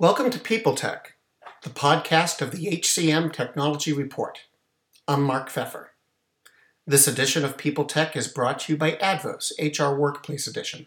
Welcome to People Tech, the podcast of the HCM Technology Report. I'm Mark Feffer. This edition of People Tech is brought to you by Advos HR Workplace Edition.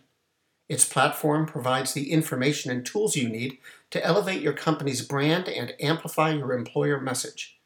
Its platform provides the information and tools you need to elevate your company's brand and amplify your employer message.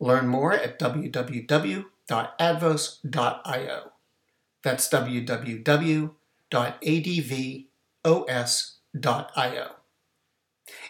Learn more at www.advos.io. That's www.advos.io.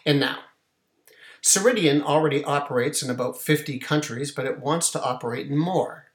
And now, Ceridian already operates in about 50 countries, but it wants to operate in more.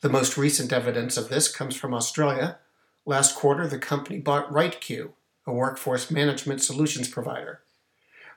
The most recent evidence of this comes from Australia. Last quarter, the company bought RITEQ, a workforce management solutions provider.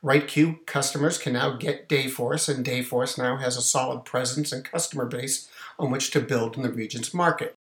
RITEQ customers can now get Dayforce, and Dayforce now has a solid presence and customer base on which to build in the region's market.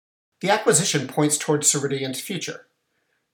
The acquisition points towards Ceridian's future.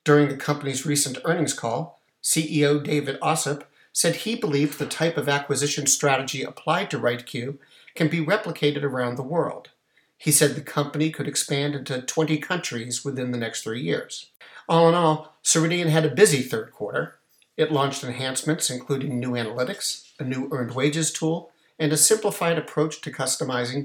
During the company's recent earnings call, CEO David Ossip said he believed the type of acquisition strategy applied to RITEQ can be replicated around the world. He said the company could expand into 20 countries within the next three years. All in all, Ceridian had a busy third quarter. It launched enhancements including new analytics, a new earned wages tool, and a simplified approach to customizing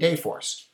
Dayforce.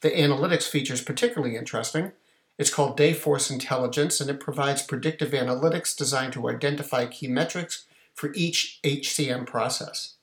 The analytics feature is particularly interesting. It's called Dayforce Intelligence, and it provides predictive analytics designed to identify key metrics for each HCM process.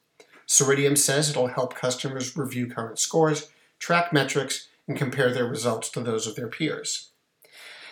Ceridian says it'll help customers review current scores, track metrics, and compare their results to those of their peers.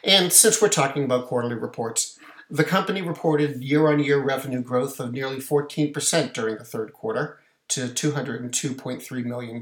And since we're talking about quarterly reports, the company reported year on year revenue growth of nearly 14% during the third quarter to $202.3 million.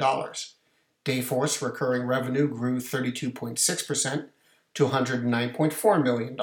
Dayforce recurring revenue grew 32.6% to $109.4 million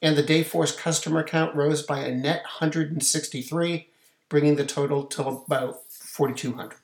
and the Dayforce customer count rose by a net 163, bringing the total to about 4,200.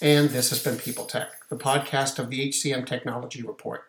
And this has been People Tech, the podcast of the HCM Technology Report.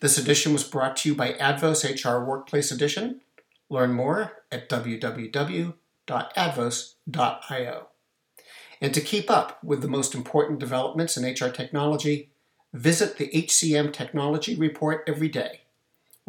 This edition was brought to you by Advos HR Workplace Edition. Learn more at www.advos.io. And to keep up with the most important developments in HR technology, visit the HCM Technology Report every day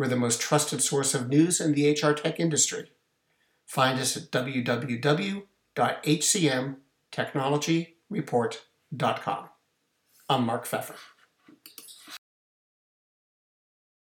we're the most trusted source of news in the HR tech industry. Find us at www.hcmtechnologyreport.com. I'm Mark Feffer.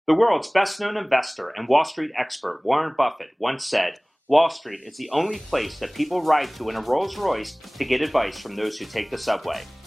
The world's best known investor and Wall Street expert Warren Buffett once said, Wall Street is the only place that people ride to in a Rolls Royce to get advice from those who take the subway.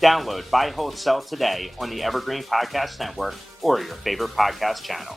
Download Buy, Hold, Sell today on the Evergreen Podcast Network or your favorite podcast channel.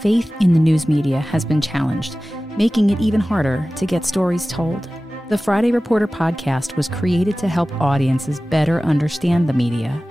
Faith in the news media has been challenged, making it even harder to get stories told. The Friday Reporter podcast was created to help audiences better understand the media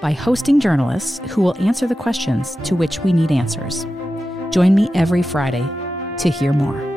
by hosting journalists who will answer the questions to which we need answers. Join me every Friday to hear more.